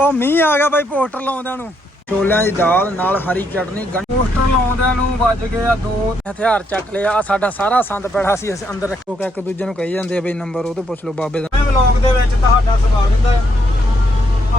ਉਹ ਮੀਂਹ ਆ ਗਿਆ ਬਾਈ ਪੋਸਟਰ ਲਾਉਂਦਿਆਂ ਨੂੰ। ਛੋਲਿਆਂ ਦੀ ਦਾਲ ਨਾਲ ਹਰੀ ਚਟਨੀ ਪੋਸਟਰ ਲਾਉਂਦਿਆਂ ਨੂੰ ਵੱਜ ਗਏ ਆ ਦੋ, ਹਥਿਆਰ ਚੱਕ ਲਿਆ ਆ। ਸਾਡਾ ਸਾਰਾ ਸੰਦ ਪੈੜਾ ਸੀ, ਅਸੀਂ ਅੰਦਰ ਰੱਖੋ ਕਿ ਇੱਕ ਦੂਜੇ ਨੂੰ ਕਹੀ ਜਾਂਦੇ ਆ ਬਈ ਨੰਬਰ ਉਹ ਤੋਂ ਪੁੱਛ ਲਓ ਬਾਬੇ ਦਾ। ਵਲੌਗ ਦੇ ਵਿੱਚ ਤੁਹਾਡਾ ਸਵਾਗਤ ਹੈ।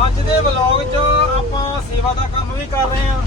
ਅੱਜ ਦੇ ਵਲੌਗ 'ਚ ਆਪਾਂ ਸੇਵਾ ਦਾ ਕੰਮ ਵੀ ਕਰ ਰਹੇ ਹਾਂ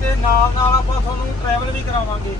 ਤੇ ਨਾਲ ਨਾਲ ਆਪਾਂ ਤੁਹਾਨੂੰ ਟਰੈਵਲ ਵੀ ਕਰਾਵਾਂਗੇ।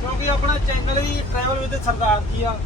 ਕਿਉਂਕਿ ਆਪਣਾ ਚੈਨਲ ਵੀ ਟਰੈਵਲ ਵਿਦ ਸਰਦਾਰ ਜੀ ਆ।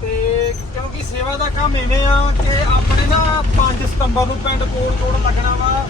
ਤੇ ਕਿਉਂਕਿ ਸੇਵਾ ਦਾ ਕੰਮ ਇਵੇਂ ਆ ਕਿ ਆਪਣੇ ਨਾ 5 ਸਤੰਬਰ ਨੂੰ ਪਿੰਡ ਕੋਲ ਕੋਲ ਲੱਗਣਾ ਵਾ,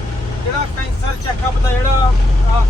ਜਿਹੜਾ ਕੈਂਸਰ ਚੈੱਕਅਪ ਦਾ ਜਿਹੜਾ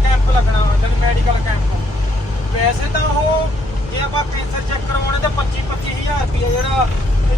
ਕੈਂਪ ਲੱਗਣਾ ਵਾ, ਜਿਹੜਾ ਮੈਡੀਕਲ ਕੈਂਪ ਵੈਸੇ ਤਾਂ ਉਹ ਜੇ ਆਪਾਂ ਕੈਂਸਰ ਚੈੱਕ ਕਰਵਾਉਣੇ ਤਾਂ 25 25000 ਰੁਪਏ ਜਿਹੜਾ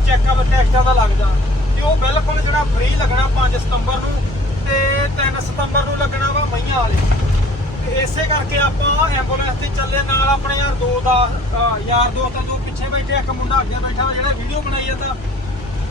ਚੈੱਕਅਪ ਟੈਸਟਾਂ ਦਾ ਲੱਗਦਾ। ਤੇ ਉਹ ਬਿਲਕੁਲ ਜਿਹੜਾ ਫ੍ਰੀ ਲੱਗਣਾ 5 ਸਤੰਬਰ ਨੂੰ ਤੇ 3 ਸਤੰਬਰ ਨੂੰ ਲੱਗਣਾ ਵਾ ਮਈਆਂ ਵਾਲੇ। ਇਸੇ ਕਰਕੇ ਆਪਾਂ ਐਂਬੂਲੈਂਸ ਤੇ ਚੱਲੇ, ਨਾਲ ਆਪਣੇ ਯਾਰ ਦੋ ਦਾ ਯਾਰ ਦੋਸਤਾਂ ਤੋਂ ਪਿੱਛੇ ਬੈਠੇ ਇੱਕ ਮੁੰਡਾ ਅੱਗੇ ਬੈਠਾ ਵਾ ਜਿਹੜਾ ਵੀਡੀਓ ਬਣਾਈ ਜਾਂਦਾ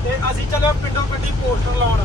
ਤੇ। ਅਸੀਂ ਚੱਲੇ ਪਿੰਡੋਂ ਪਿੰਡੀ ਪੋਸਟਰ ਲਾਉਣ।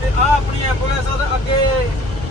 ਤੇ ਆ ਆਪਣੀ ਐਂਬੂਲੈਂਸ ਆ ਅੱਗੇ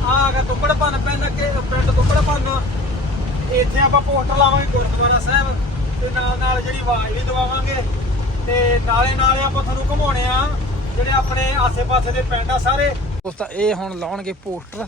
ਆ ਆ ਗਿਆ ਤੁੱਪੜ ਅੱਗੇ, ਪਿੰਡ ਤੁੱਪੜ ਭੰਨ ਇੱਥੇ ਆਪਾਂ ਪੋਸਟਰ ਲਾਵਾਂਗੇ ਗੁਰਦੁਆਰਾ ਸਾਹਿਬ, ਤੇ ਨਾਲ ਨਾਲ ਜਿਹੜੀ ਆਵਾਜ਼ ਵੀ ਦਵਾਵਾਂਗੇ। ਤੇ ਨਾਲੇ ਨਾਲੇ ਆਪਾਂ ਤੁਹਾਨੂੰ ਘੁਮਾਉਣੇ ਆ, ਜਿਹੜੇ ਆਪਣੇ ਆਸੇ-ਪਾਸੇ ਦੇ ਪਿੰਡ ਆ ਸਾਰੇ। ਦੋਸਤਾ, ਇਹ ਹੁਣ ਲਾਉਣਗੇ ਪੋਸਟਰ।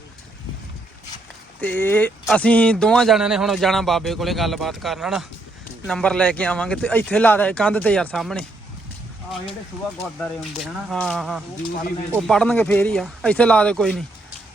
ਤੇ ਅਸੀਂ ਦੋਵਾਂ ਜਣਿਆਂ ਨੇ ਹੁਣ ਜਾਣਾ ਬਾਬੇ ਕੋਲੇ ਗੱਲਬਾਤ ਕਰਨ ਹਨਾ? ਨੰਬਰ ਲੈ ਕੇ ਆਵਾਂਗੇ ਤੇ ਇੱਥੇ ਲਾ ਦੇ ਕੰਧ ਤੇ ਯਾਰ ਸਾਹਮਣੇ। ਆ ਜਿਹੜੇ ਸੁਬਾ ਗੁਰਦਾਰੇ ਹੁੰਦੇ ਹਨਾ? ਹਾਂ ਹਾਂ। ਉਹ ਪੜਨਗੇ ਫੇਰ ਹੀ ਆ। ਇੱਥੇ ਲਾ ਦੇ ਕੋਈ ਨਹੀਂ।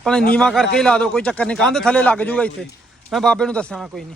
ਭਾਵੇਂ ਨੀਵਾ ਕਰਕੇ ਹੀ ਲਾ ਦਿਓ ਕੋਈ ਚੱਕਰ ਨਹੀਂ। ਕੰਧ ਥੱਲੇ ਲੱਗ ਜੂਗਾ ਇੱਥੇ। ਮੈਂ ਬਾਬੇ ਨੂੰ ਦੱਸਾਂਗਾ ਕੋਈ ਨਹੀਂ।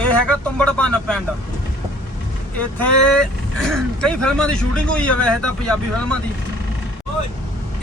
ਇਹ ਹੈਗਾ ਤੁੰਬੜਪਨ ਪਿੰਡ। ਇੱਥੇ ਕਈ ਫਿਲਮਾਂ ਦੀ ਸ਼ੂਟਿੰਗ ਹੋਈ ਆ ਵੈਸੇ ਤਾਂ ਪੰਜਾਬੀ ਫਿਲਮਾਂ ਦੀ।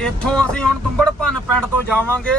ਇੱਥੋਂ ਅਸੀਂ ਹੁਣ ਤੁੰਬੜਪਨ ਪਿੰਡ ਤੋਂ ਜਾਵਾਂਗੇ।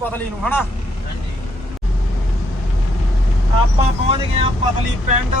ਪਤਲੀ ਨੂੰ, ਹਨਾ? ਆਪਾਂ ਪਹੁੰਚ ਗਏ ਆ ਪਤਲੀ ਪਿੰਡ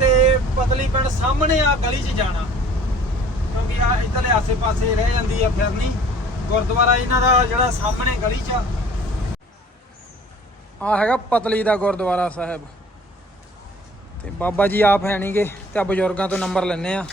ਤੇ ਪਤਲੀ ਪਿੰਡ ਸਾਹਮਣੇ ਆ ਗਲੀ 'ਚ ਜਾਣਾ। ਕਿਉਂਕਿ ਆ ਇਧਰਲੇ ਆਸੇ-ਪਾਸੇ ਰਹਿ ਜਾਂਦੀ ਆ ਫਿਰਨੀ। ਗੁਰਦੁਆਰਾ ਇਹਨਾਂ ਦਾ ਜਿਹੜਾ ਸਾਹਮਣੇ ਗਲੀ 'ਚ ਆ। ਆ ਹੈਗਾ ਪਤਲੀ ਦਾ ਗੁਰਦੁਆਰਾ ਸਾਹਿਬ। ਤੇ ਬਾਬਾ ਜੀ ਆਪ ਹੈ ਨਹੀਂਗੇ ਤੇ ਆ ਬਜ਼ੁਰਗਾਂ ਤੋਂ ਨੰਬਰ ਲੈਣੇ ਆ।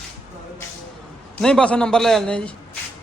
ਨਹੀਂ, ਬਸ ਨੰਬਰ ਲੈ ਲੈਣੇ ਜੀ।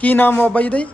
ਕੀ ਨਾਮ ਬਾਬਾ ਜੀ ਦਾ ਜੀ?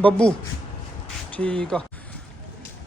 ਬੱਬੂ। ਠੀਕ ਆ।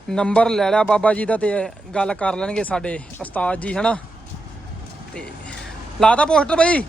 ਨੰਬਰ ਲੈ ਲਿਆ ਬਾਬਾ ਜੀ ਦਾ ਤੇ ਗੱਲ ਕਰ ਲੈਣਗੇ ਸਾਡੇ ਉਸਤਾਦ ਜੀ, ਹਨਾ? ਤੇ ਲਾਤਾ ਪੋਸਟਰ ਬਈ?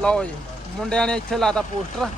ਲਓ ਜੀ, ਮੁੰਡਿਆਂ ਨੇ ਇੱਥੇ ਲਾਤਾ ਪੋਸਟਰ।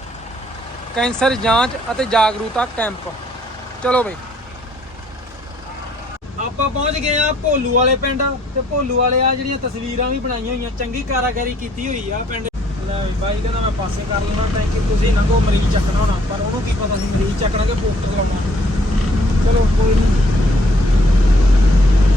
ਕੈਂਸਰ ਜਾਂਚ ਅਤੇ ਜਾਗਰੂਕਤਾ ਕੈਂਪ। ਚਲੋ ਬਈ। ਆਪਾਂ ਪਹੁੰਚ ਗਏ ਆ ਭੋਲੂ ਵਾਲੇ ਪਿੰਡ ਤੇ ਭੋਲੂ ਵਾਲੇ ਆ ਜਿਹੜੀਆਂ ਤਸਵੀਰਾਂ ਵੀ ਬਣਾਈਆਂ ਹੋਈਆਂ, ਚੰਗੀ ਕਾਰਾਗਰੀ ਕੀਤੀ ਹੋਈ ਆ ਪਿੰਡ ਲੈ ਵੀ ਬਾਈ ਕਹਿੰਦਾ ਮੈਂ ਪਾਸੇ ਕਰ ਲੈਣਾ ਤਾਂ ਕਿ ਤੁਸੀਂ ਲੰਘੋ ਮਰੀਜ਼ ਚੱਕਣਾ ਹੋਣਾ ਪਰ ਉਹਨੂੰ ਕੀ ਪਤਾ ਸੀ ਮਰੀਜ਼ ਚੱਕਣਾ ਕਿ ਪੋਸਟਰ ਲਾਉਣਾ ਚਲੋ ਕੋਈ ਨਹੀਂ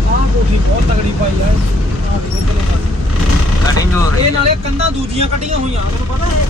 ਆਹ ਕੋਠੀ ਬਹੁਤ ਤਗੜੀ ਪਾਈ ਆ ਆਹ ਦੀ ਉਧਰਲੇ ਪਾਸੇ ਕਟਿੰਗ ਹੋ ਇਹ ਨਾਲੇ ਕੰਧਾਂ ਦੂਜੀਆਂ ਕੱਢੀਆਂ ਹੋਈਆਂ ਤੁਹਾਨੂੰ ਪਤਾ ਹੈ?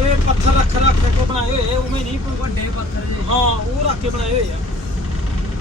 ਇਹ ਪੱਥਰ ਰੱਖ ਰੱਖ ਕੇ ਬਣਾਏ ਹੋਏ ਆ, ਉਵੇਂ ਨਹੀਂ ਕੋਈ ਵੱਡੇ ਪੱਥਰ ਜਿਹੇ। ਹਾਂ ਉਹ ਰੱਖ ਕੇ ਬਣਾਏ ਹੋਏ ਆ।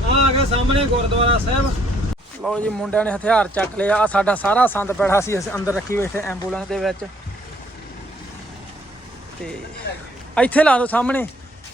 ਆ ਆ ਗਿਆ ਸਾਹਮਣੇ ਗੁਰਦੁਆਰਾ ਸਾਹਿਬ। ਲਓ ਜੀ ਮੁੰਡਿਆਂ ਨੇ ਹਥਿਆਰ ਚੱਕ ਲਿਆ ਆ। ਸਾਡਾ ਸਾਰਾ ਸੰਦ ਪੈੜਾ ਸੀ ਅਸੀਂ ਅੰਦਰ ਰੱਖੀ ਬੈਠੇ ਐਂਬੂਲੈਂਸ ਦੇ ਵਿੱਚ। ਤੇ ਇੱਥੇ ਲਾ ਦਿਓ ਸਾਹਮਣੇ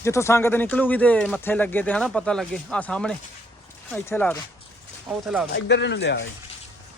ਜਿੱਥੋਂ ਸੰਗਤ ਨਿਕਲੂਗੀ ਤੇ ਮੱਥੇ ਲੱਗੇ ਤੇ ਹਨਾ ਪਤਾ ਲੱਗੇ ਆ ਸਾਹਮਣੇ ਇੱਥੇ ਲਾ ਦਿਓ ਉਹ ਉੱਥੇ ਲਾ ਦਿਓ ਇੱਧਰ ਨੂੰ ਲਿਆ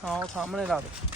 ਹਾਂ ਉਹ ਸਾਹਮਣੇ ਲਾ ਦਿਓ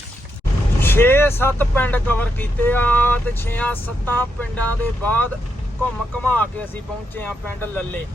6-7 ਪਿੰਡ ਕਵਰ ਕੀਤੇ ਆ ਤੇ 6-7 ਪਿੰਡਾਂ ਦੇ ਬਾਅਦ ਘੁੰਮ ਘਮਾ ਕੇ ਅਸੀਂ ਪਹੁੰਚੇ ਆ ਪਿੰਡ ਲੱਲੇ।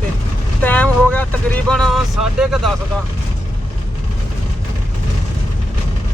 ਤੇ ਟਾਈਮ ਹੋ ਗਿਆ ਤਕਰੀਬਨ 10:30 ਦਾ।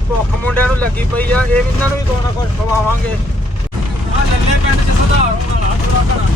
ਭੁੱਖ ਮੁੰਡਿਆਂ ਨੂੰ ਲੱਗੀ ਪਈ ਆ ਇਹ ਵੀ ਇਹਨਾਂ ਨੂੰ ਵੀ ਕੋਈ ਨਾ ਕੁਝ ਖਵਾਵਾਂਗੇ। ਆ ਲੱਲੇ ਪਿੰਡ 'ਚ ਸੁਧਾਰ ਹੋਣ ਵਾਲਾ ਥੋੜਾ ਘਣਾ।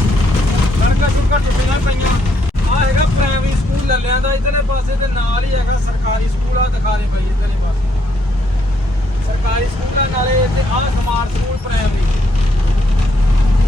ਸੜਕਾਂ ਸੁੱਕਾ ਟੁੱਟੀਆਂ ਪਈਆਂ। ਆ ਹੈਗਾ ਪ੍ਰਾਇਮਰੀ ਸਕੂਲ ਲੱਲਿਆਂ ਦਾ ਇਧਰਲੇ ਪਾਸੇ ਤੇ ਨਾਲ ਹੀ ਹੈਗਾ ਸਰਕਾਰੀ ਸਕੂਲ ਆ ਦਿਖਾ ਦੇ ਪਈ ਇਧਰਲੇ ਪਾਸੇ। ਸਰਕਾਰੀ ਸਕੂਲ ਆ ਨਾਲੇ ਤੇ ਆ ਸਮਾਰਟ ਸਕੂਲ ਪ੍ਰਾਇਮਰੀ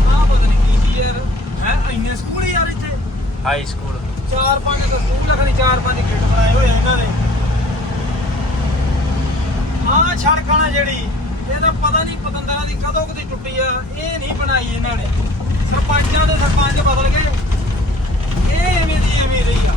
ਆ ਪਤਾ ਨਹੀਂ ਕੀ ਚੀਜ਼ ਯਾਰ ਹੈ ਇੰਨੇ ਸਕੂਲ ਹੀ ਯਾਰ ਇੱਥੇ? ਹਾਈ ਸਕੂਲ ਚਾਰ ਪੰਜ ਤਾਂ ਸਕੂਲ ਲੱਗਣੀ ਚਾਰ ਪੰਜ ਗੇਟ ਬਣਾਏ ਹੋਏ ਆ ਇਹਨਾਂ ਨੇ ਆਹ ਸੜਕ ਨਾ ਜਿਹੜੀ, ਇਹਦਾ ਪਤਾ ਨਹੀਂ ਪਤੰਦਰਾਂ ਦੀ ਕਦੋਂ ਕਦੀ ਟੁੱਟੀ ਆ, ਇਹ ਨਹੀਂ ਬਣਾਈ ਇਹਨਾਂ ਨੇ। ਸਰਪੰਚਾਂ ਦੇ ਸਰਪੰਚ ਬਦਲ ਗਏ। ਇਹ ਐਵੇਂ ਦੀ ਐਵੇਂ ਰਹੀ ਆ।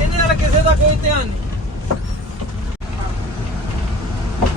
ਇਹਦੇ ਨਾਲ ਕਿਸੇ ਦਾ ਕੋਈ ਧਿਆਨ ਨਹੀਂ।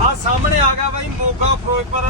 ਆ ਸਾਹਮਣੇ ਆ ਗਿਆ ਬਾਈ ਮੋਗਾ ਫਿਰੋਜ਼ਪੁਰ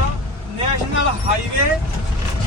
ਨੈਸ਼ਨਲ ਹਾਈਵੇ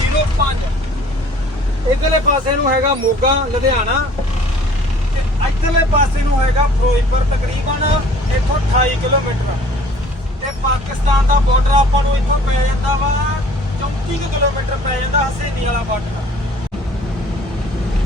05 ਇਧਰਲੇ ਪਾਸੇ ਨੂੰ ਹੈਗਾ ਮੋਗਾ, ਲੁਧਿਆਣਾ। ਤੇ ਪਾਸੇ ਨੂੰ ਹੈਗਾ ਫਿਰੋਜ਼ਪੁਰ, ਤਕਰੀਬਨ ਇੱਥੋਂ 28 ਕਿਲੋਮੀਟਰ। ਤੇ ਪਾਕਿਸਤਾਨ ਦਾ ਬਾਰਡਰ ਆਪਾਂ ਨੂੰ ਇੱਥੋਂ ਪੈ ਜਾਂਦਾ ਵਾ 34 ਕੁ ਕਿਲੋਮੀਟਰ ਪੈ ਜਾਂਦਾ ਹਸੇਨੀ ਵਾਲਾ ਬਾਰਡਰ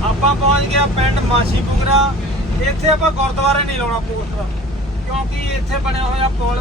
ਆਪਾਂ ਪਹੁੰਚ ਗਿਆ ਪਿੰਡ ਮਾਸੀ ਪੁਗਰਾ। ਇੱਥੇ ਆਪਾਂ ਗੁਰਦੁਆਰੇ ਨਹੀਂ ਲਾਉਣਾ ਪੋਸਟਰ ਕਿਉਂਕਿ ਇੱਥੇ ਬਣਿਆ ਹੋਇਆ ਪੁਲ।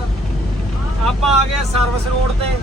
ਆਪਾਂ ਆ ਗਏ ਸਰਵਿਸ ਰੋਡ ਤੇ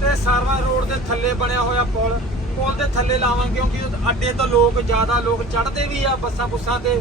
ਤੇ ਸਾਰਵਾ ਰੋਡ ਦੇ ਥੱਲੇ ਬਣਿਆ ਹੋਇਆ ਪੁਲ। ਪੁਲ ਦੇ ਥੱਲੇ ਲਾਵਾਂਗੇ ਕਿਉਂਕਿ ਅੱਡੇ ਤੋਂ ਲੋਕ ਜ਼ਿਆਦਾ ਲੋਕ ਚੜ੍ਹਦੇ ਵੀ ਆ ਬੱਸਾਂ ਬੁੱਸਾਂ ਤੇ।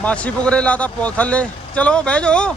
ਮਾਛੀ ਪੁਗਰੇ ਲਾਤਾ ਪੁਲ ਥੱਲੇ। ਚਲੋ ਬਹਿ ਜਾਓ।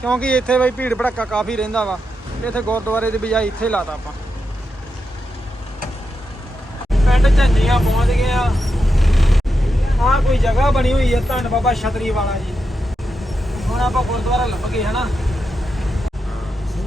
ਕਿਉਂਕਿ ਇੱਥੇ ਬਈ ਭੀੜ ਭੜੱਕਾ ਕਾਫੀ ਰਹਿੰਦਾ ਵਾ। ਇੱਥੇ ਗੁਰਦੁਆਰੇ ਦੀ ਬਜਾਏ ਇੱਥੇ ਲਾਤਾ ਆਪਾਂ। ਪਿੰਡ ਝੰਜੀਆਂ ਪਹੁੰਚ ਗਏ ਆ। ਆਹ ਕੋਈ ਜਗ੍ਹਾ ਬਣੀ ਹੋਈ ਹੈ ਧੰਨ ਬਾਬਾ ਛਤਰੀ ਵਾਲਾ ਜੀ। ਹੁਣ ਆਪਾਂ ਗੁਰਦੁਆਰਾ ਲੱਭ ਗਏ ਹਨਾ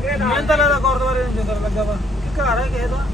ਮੈਨੂੰ ਤਾਂ ਲੱਗਦਾ ਗੁਰਦੁਆਰੇ ਨੂੰ ਜਿੰਦਰ ਲੱਗਾ ਵਾ। ਕਿ ਘਰ ਹੈ ਕਿਸੇ ਦਾ?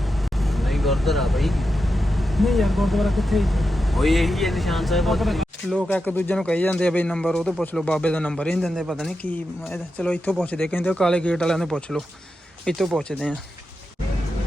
ਨਹੀਂ ਗੁਰਦੁਆਰਾ ਬਈ। ਨਹੀਂ ਯਾਰ ਗੁਰਦੁਆਰਾ ਕਿੱਥੇ? ਓਏ ਇਹੀ ਹੈ ਨਿਸ਼ਾਨ ਸਾਹਿਬ। ਲੋਕ ਇੱਕ ਦੂਜੇ ਨੂੰ ਕਹੀ ਜਾਂਦੇ ਆ ਬਈ ਨੰਬਰ ਉਹ ਤੋਂ ਪੁੱਛ ਲਓ, ਬਾਬੇ ਦਾ ਨੰਬਰ ਹੀ ਨਹੀਂ ਦਿੰਦੇ, ਪਤਾ ਨਹੀਂ ਕੀ ਇਹਦਾ- ਚਲੋ ਇੱਥੋਂ ਪੁੱਛਦੇ, ਕਹਿੰਦੇ ਕਾਲੇ ਗੇਟ ਵਾਲਿਆਂ ਤੋਂ ਪੁੱਛ ਲਓ, ਇੱਥੋਂ ਪੁੱਛਦੇ ਆ।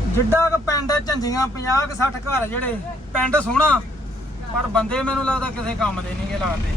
ਜਿੱਡਾ ਕ ਪਿੰਡ ਝੰਜੀਆਂ 50 ਕੁ 60 ਘਰ ਜਿਹੜੇ, ਪਿੰਡ ਸੋਹਣਾ, ਪਰ ਬੰਦੇ ਮੈਨੂੰ ਲੱਗਦਾ ਕਿਸੇ ਕੰਮ ਦੇ ਨਹੀਂਗੇ ਲੱਗਦੇ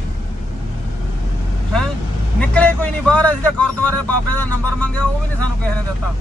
ਹੈ? ਨਿਕਲੇ ਕੋਈ ਨਹੀਂ ਬਾਹਰ, ਅਸੀਂ ਤਾਂ ਗੁਰਦੁਆਰੇ ਬਾਬੇ ਦਾ ਨੰਬਰ ਮੰਗਿਆ, ਉਹ ਵੀ ਨਹੀਂ ਸਾਨੂੰ ਕਿਸੇ ਨੇ ਦਿੱਤਾ।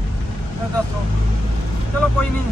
ਤੇ ਦੱਸੋ। ਚਲੋ ਕੋਈ ਨਹੀਂ।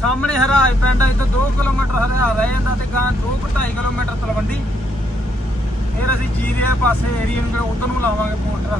ਸਾਹਮਣੇ ਹਰਾਜ ਪਿੰਡ ਇੱਥੇ 2 ਕਿਲੋਮੀਟਰ ਹਰਿਆਰ ਰਹਿ ਜਾਂਦਾ ਤੇ ਗਾਂ 2.5 ਕਿਲੋਮੀਟਰ ਤਲਵੰਡੀ। ਫਿਰ ਅਸੀਂ ਜੀਰੇ ਪਾਸੇ ਏਰੀਆ ਨੂੰ ਉਧਰ ਨੂੰ ਲਾਵਾਂਗੇ ਪੋਸਟਰ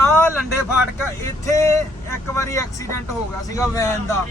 ਆ ਲੰਡੇ ਫਾਟਕ ਇੱਥੇ ਇੱਕ ਵਾਰੀ ਐਕਸੀਡੈਂਟ ਹੋ ਗਿਆ ਸੀਗਾ ਵੈਨ ਦਾ।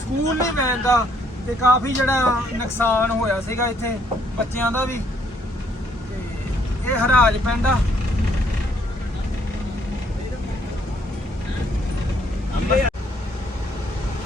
ਸਕੂਲ ਨਹੀਂ ਵੈਨ ਦਾ ਤੇ ਕਾਫੀ ਜਿਹੜਾ ਨੁਕਸਾਨ ਹੋਇਆ ਸੀਗਾ ਇੱਥੇ ਬੱਚਿਆਂ ਦਾ ਵੀ। ਤੇ ਇਹ ਹਰਾਜ ਪਿੰਡ ਆ।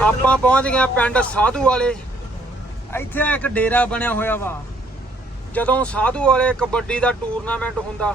ਆਪਾਂ ਪਹੁੰਚ ਗਏ ਪਿੰਡ ਸਾਧੂ ਵਾਲੇ। ਇੱਥੇ ਇੱਕ ਡੇਰਾ ਬਣਿਆ ਹੋਇਆ ਵਾ। ਜਦੋਂ ਸਾਧੂ ਵਾਲੇ ਕਬੱਡੀ ਦਾ ਟੂਰਨਾਮੈਂਟ ਹੁੰਦਾ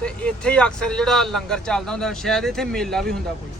ਤੇ ਇੱਥੇ ਹੀ ਅਕਸਰ ਜਿਹੜਾ ਲੰਗਰ ਚੱਲਦਾ ਹੁੰਦਾ ਸ਼ਾਇਦ ਇੱਥੇ ਮੇਲਾ ਵੀ ਹੁੰਦਾ ਕੋਈ।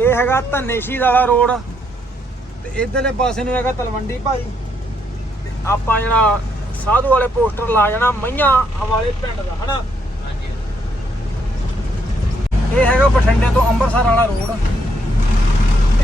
ਇਹ ਹੈਗਾ ਧਨੇਸ਼ੀ ਵਾਲਾ ਰੋਡ। ਤੇ ਇਧਰਲੇ ਪਾਸੇ ਨੂੰ ਹੈਗਾ ਤਲਵੰਡੀ ਭਾਈ। ਤੇ ਆਪਾਂ ਜਿਹੜਾ ਸਾਧੂ ਵਾਲੇ ਪੋਸਟਰ ਲਾ ਜਾਣਾ ਮਈਆਂ ਹਵਾਲੇ ਪਿੰਡ ਦਾ ਹਨਾ? ਹਾਂਜੀ। ਇਹ ਹੈਗਾ ਬਠਿੰਡੇ ਤੋਂ ਅੰਮ੍ਰਿਤਸਰ ਵਾਲਾ ਰੋਡ।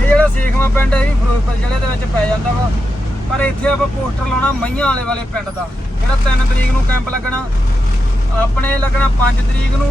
ਇਹ ਜਿਹੜਾ ਸੇਖਵਾਂ ਪਿੰਡ ਹੈ ਇਹ ਵੀ ਫਿਰੋਜ਼ਪੁਰ ਜ਼ਿਲ੍ਹੇ ਦੇ ਵਿੱਚ ਪੈ ਜਾਂਦਾ ਵਾ। ਪਰ ਇੱਥੇ ਆਪਾਂ ਪੋਸਟਰ ਲਾਉਣਾ ਮਈਆਂ ਵਾਲੇ ਵਾਲੇ ਪਿੰਡ ਦਾ। ਜਿਹੜਾ 3 ਤਰੀਕ ਨੂੰ ਕੈਂਪ ਲੱਗਣਾ ਆਪਣੇ ਲੱਗਣਾ 5 ਤਰੀਕ ਨੂੰ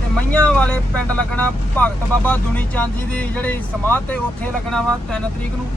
ਤੇ ਮਈਆਂ ਵਾਲੇ ਪਿੰਡ ਲੱਗਣਾ ਭਗਤ ਬਾਬਾ ਦੁਨੀ ਚੰਦ ਜੀ ਦੀ ਜਿਹੜੀ ਸਮਾਧ ਤੇ ਉੱਥੇ ਲੱਗਣਾ ਵਾ 3 ਤਰੀਕ ਨੂੰ।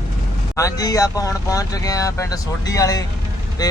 ਹਾਂਜੀ ਆਪਾਂ ਹੁਣ ਪਹੁੰਚ ਚੁੱਕੇ ਆ ਪਿੰਡ ਸੋਢੀ ਵਾਲੇ ਤੇ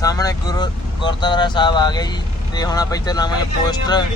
ਸਾਹਮਣੇ ਗੁਰੂ ਗੁਰਦੁਆਰਾ ਸਾਹਿਬ ਆ ਗਏ ਜੀ ਤੇ ਹੁਣ ਆਪਾਂ ਇੱਥੇ ਲਾਵਾਂਗੇ ਪੋਸਟਰ।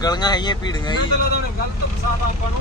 ਗਲੀਆਂ ਹੈਗੀਆਂ ਭੀੜੀਆਂ ਜੀ। ਗਲਤ ਫਸਾਤਾ ਆਪਾਂ ਨੂੰ।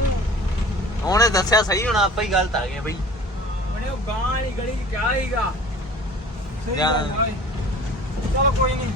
ਉਹਨੇ ਦੱਸਿਆ ਸਹੀ ਹੁਣ ਆਪਾਂ ਹੀ ਗਲਤ ਆ ਗਏ ਬਈ। ਬਣੇ ਉਹ ਗਾਂ ਵਾਲੀ ਗਲੀ ਚ ਕਿਆ ਹੀਗਾ ਜਾਂ-। ਚਲੋ ਕੋਈ ਨਹੀਂ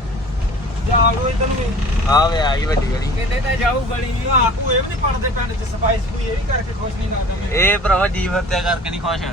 ਜਾ ਲੋ ਇਧਰ ਨੂੰ। ਆ ਵੇ ਆ ਗਈ ਵੱਡੀ ਗਲੀ। ਕਹਿੰਦੇ ਤਾਂ ਜਾਊ ਗਲੀ ਨਹੀਂ ਆ ਕੋਈ ਇਹ ਵੀ ਨਹੀਂ ਪੜਦੇ ਪਿੰਡ ਚ ਸਫ਼ਾਈ ਸਫੂਈ ਇਹ ਵੀ ਕਰਕੇ ਖੁਸ਼ ਨਹੀਂ ਕਰਦਾ ਮੈਂ ਇਹ ਭਰਾਵਾ ਜੀਵ ਹੱਤਿਆ ਕਰਕੇ ਨਹੀਂ ਖੁਸ਼।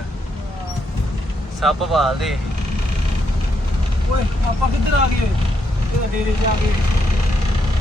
ਸੱਪ ਪਾਲਦੇ ਓਏ ਆਪਾਂ ਕਿੱਧਰ ਆ ਗਏ? ਤੇ ਡੇਰੇ ਆ ਗਏ?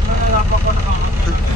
ਮੈਂ ਆਪਾਂ ਕੋਲ ਖਾਣਾ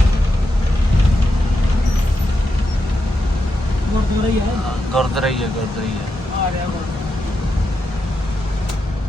ਗੁਰਦੁਆਰਾ ਹੀ ਹੈ ਗੁਰਦੁਆਰਾ ਹੀ ਹੈ ਗੁਰਦੁਆਰਾ ਹੀ ਹੈ ਆ ਰਿਹਾ ਗੁਰਦੁਆਰਾ।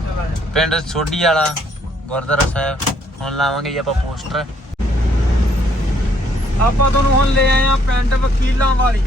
ਚਲ ਆ ਜਾ। ਪਿੰਡ ਸੋਢੀ ਵਾਲਾ ਗੁਰਦੁਆਰਾ ਸਾਹਿਬ। ਹੁਣ ਲਾਵਾਂਗੇ ਜੀ ਆਪਾਂ ਪੋਸਟਰ। ਆਪਾਂ ਤੁਹਾਨੂੰ ਹੁਣ ਲੈ ਆਏ ਆ ਪਿੰਡ ਵਕੀਲਾਂ ਵਾਲੀ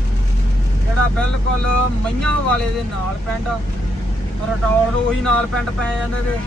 ਜਿਹੜਾ ਬਿਲਕੁਲ ਮਈਆਂ ਵਾਲੇ ਦੇ ਨਾਲ ਪਿੰਡ ਰਟੌਰ ਰੋਹੀ ਨਾਲ ਪਿੰਡ ਪੈ ਜਾਂਦੇ ਤੇ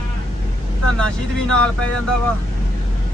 ਧੰਨਾ ਸ਼ਹੀਦ ਵੀ ਨਾਲ ਪੈ ਜਾਂਦਾ ਵਾ।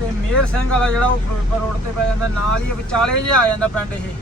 ਤੇ ਮੇਰ ਸਿੰਘ ਵਾਲਾ ਜਿਹੜਾ ਉਹ ਫਿਰੋਜ਼ਪੁਰ ਰੋਡ ਤੇ ਪੈ ਜਾਂਦਾ ਨਾਲ ਹੀ ਵਿਚਾਲੇ ਜਿਹਾ ਆ ਜਾਂਦਾ ਪਿੰਡ ਇਹ।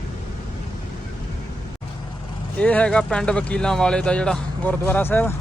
ਇਹ ਹੈਗਾ ਪਿੰਡ ਵਕੀਲਾਂ ਵਾਲੇ ਦਾ ਜਿਹੜਾ ਗੁਰਦੁਆਰਾ ਸਾਹਿਬ।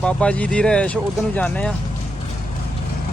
ਬਾਬਾ ਜੀ ਦੀ ਰਹਿਸ਼ ਉਧਰ ਨੂੰ ਜਾਂਦੇ ਆ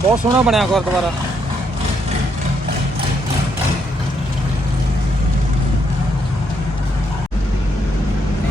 ਬਹੁਤ ਸੋਹਣਾ ਬਣਿਆ ਗੁਰਦੁਆਰਾ।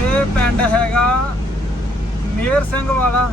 ਇਹ ਪਿੰਡ ਹੈਗਾ ਮੇਰ ਸਿੰਘ ਵਾਲਾ।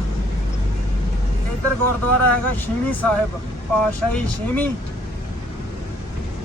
ਇੱਧਰ ਗੁਰਦੁਆਰਾ ਹੈਗਾ ਛੇਵੀਂ ਸਾਹਿਬ ਪਾਸ਼ਾਹੀ ਛੇਵੀਂ।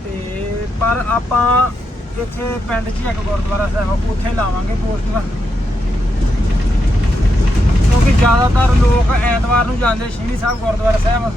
ਤੇ ਪਰ ਆਪਾਂ ਇੱਥੇ ਪਿੰਡ 'ਚ ਹੀ ਇੱਕ ਗੁਰਦੁਆਰਾ ਸਾਹਿਬ ਉੱਥੇ ਲਾਵਾਂਗੇ ਪੋਸਟਰ ਕਿਉਂਕਿ ਜ਼ਿਆਦਾਤਰ ਲੋਕ ਐਤਵਾਰ ਨੂੰ ਜਾਂਦੇ ਛੇਵੀਂ ਸਾਹਿਬ ਗੁਰਦੁਆਰਾ ਸਾਹਿਬ।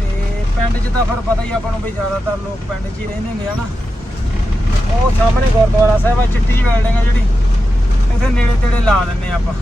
ਤੇ ਪਿੰਡ 'ਚ ਤਾਂ ਫਿਰ ਪਤਾ ਹੀ ਆਪਾਂ ਨੂੰ ਵੀ ਜ਼ਿਆਦਾਤਰ ਲੋਕ ਪਿੰਡ 'ਚ ਹੀ ਰਹਿੰਦੇ ਨੇ। ਹਨਾ ਉਹ ਸਾਹਮਣੇ ਗੁਰਦੁਆਰਾ ਸਾਹਿਬ ਆ, ਚਿੱਟੀ ਬਿਲਡਿੰਗ ਆ ਜਿਹੜੀ। ਇੱਥੇ ਨੇੜੇ ਤੇੜੇ ਲਾ ਦਿੰਨੇ ਆਪਾਂ।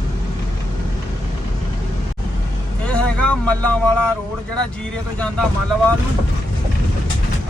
ਇਹ ਹੈਗਾ ਮੱਲਾਂ ਵਾਲਾ ਰੋਡ ਜਿਹੜਾ ਜੀਰੇ ਤੋਂ ਜਾਂਦਾ ਮੱਲਵਾਲ ਨੂੰ।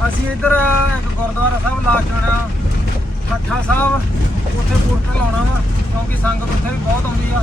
ਅਸੀਂ ਇੱਧਰ ਇੱਕ ਗੁਰਦੁਆਰਾ ਸਾਹਿਬ ਲਾ ਕੇ ਆਉਣਾ ਠੱਠਾ ਸਾਹਿਬ, ਉੱਥੇ ਪੋਸਟਰ ਲਾਉਣਾ ਵਾ, ਕਿਉਂਕਿ ਸੰਗਤ ਉੱਥੇ ਵੀ ਬਹੁਤ ਆਉਂਦੀ ਆ।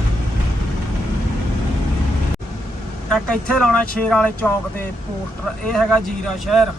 ਇੱਕ ਇੱਥੇ ਲਾਉਣਾ ਸ਼ੇਰ ਵਾਲੇ ਚੌਂਕ ਤੇ ਪੋਸਟਰ, ਇਹ ਹੈਗਾ ਜੀਰਾ ਸ਼ਹਿਰ।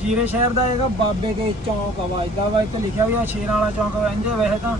ਜੀਰੇ ਸ਼ਹਿਰ ਦਾ ਹੈਗਾ ਬਾਬੇ ਦੇ ਚੌਂਕ ਆ ਵੱਜਦਾ ਵਾ, ਇੱਥੇ ਲਿਖਿਆ ਵੀ ਆ, ਸ਼ੇਰਾਂ ਵਾਲਾ ਚੌਂਕ ਵੰਜੇ ਵੈਸੇ ਤਾਂ।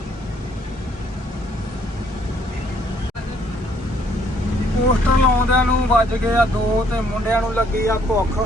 ਪੋਸਟਰ ਲਾਉਂਦਿਆਂ ਨੂੰ ਵੱਜ ਗਏ ਆ ਦੋ ਤੇ ਮੁੰਡਿਆਂ ਨੂੰ ਲੱਗੀ ਆ ਭੁੱਖ।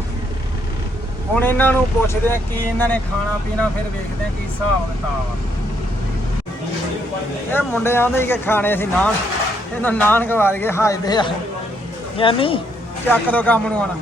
ਹੁਣ ਇਹਨਾਂ ਨੂੰ ਪੁੱਛਦੇ ਆ ਕੀ ਇਹਨਾਂ ਨੇ ਖਾਣਾ ਪੀਣਾ, ਫਿਰ ਵੇਖਦੇ ਆ ਕੀ ਹਿਸਾਬ ਕਿਤਾਬ ਆ। ਇਹ ਮੁੰਡੇ ਆਂਦੇ ਕਿ ਖਾਣੇ ਸੀ ਨਾਨ। ਇਹਨਾਂ ਨਾਨ ਖਵਾ ਕੇ ਹਾਜਦੇ ਆ। ਯਾਨੀ ਚੱਕ ਦੋ ਕੰਮ ਨੂੰ ਆਣਾ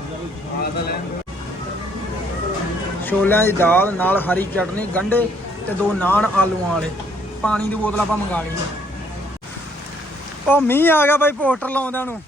ਛੋਲਿਆਂ ਦੀ ਦਾਲ ਨਾਲ ਹਰੀ ਚਟਨੀ, ਗੰਢੇ ਤੇ ਦੋ ਨਾਨ ਆਲੂਆਂ ਵਾਲੇ। ਪਾਣੀ ਦੀ ਬੋਤਲ ਆਪਾਂ ਮੰਗਾ ਲਈ। ਉਹ ਮੀਂਹ ਆ ਗਿਆ ਬਾਈ, ਪੋਸਟਰ ਲਾਉਂਦਿਆਂ ਨੂੰ।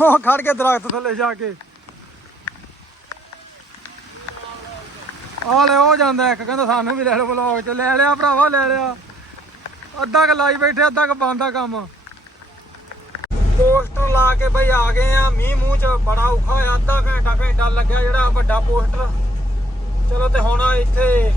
ਉਹ ਖੜ ਕੇ ਦਰਖਤ ਥੱਲੇ ਜਾ ਕੇ। ਆ ਲੈ, ਉਹ ਜਾਂਦਾ ਇੱਕ, ਕਹਿੰਦਾ ਸਾਨੂੰ ਵੀ ਲੈ ਲਓ ਬਲੌਗ ਚ। ਲੈ ਲਿਆ ਭਰਾਵਾ, ਲੈ ਲਿਆ। ਅੱਧਾ ਕ ਲਾਈ ਬੈਠੇ, ਅੱਧਾ ਕ ਬੰਦਾ ਕੰਮ। ਪੋਸਟਰ ਲਾ ਕੇ ਬਈ ਆ ਗਏ ਆ। ਮੀਂਹ ਮੂੰਹ ਚ ਬੜਾ ਔਖਾ ਹੋਇਆ, ਅੱਧਾ ਘੰਟਾ ਘੰਟਾ ਲੱਗਿਆ ਜਿਹੜਾ ਵੱਡਾ ਪੋਸਟਰ। ਚਲੋ ਤੇ ਹੁਣ ਇੱਥੇ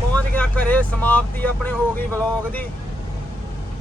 ਪਹੁੰਚ ਗਿਆ ਘਰੇ, ਸਮਾਪਤੀ ਆਪਣੇ ਹੋ ਗਈ ਵਲੌਗ ਦੀ।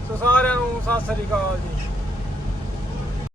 ਸੋ ਸਾਰਿਆਂ ਨੂੰ ਸਤਿ ਸ੍ਰੀ ਅਕਾਲ ਜੀ।